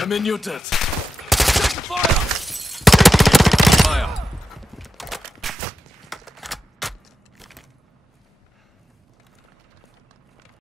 I'm in your debt.